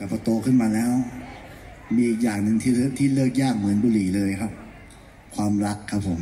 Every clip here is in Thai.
แต่พอโตขึ้นมาแล้ว มีอีกอย่างหนึ่งที่ที่เลิกยากเหมือนบุหรี่เลยครับ ความรักครับผม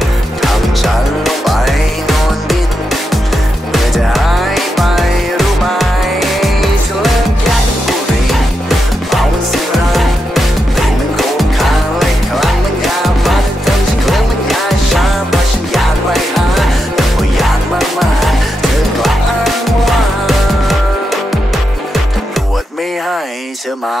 车马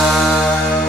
time.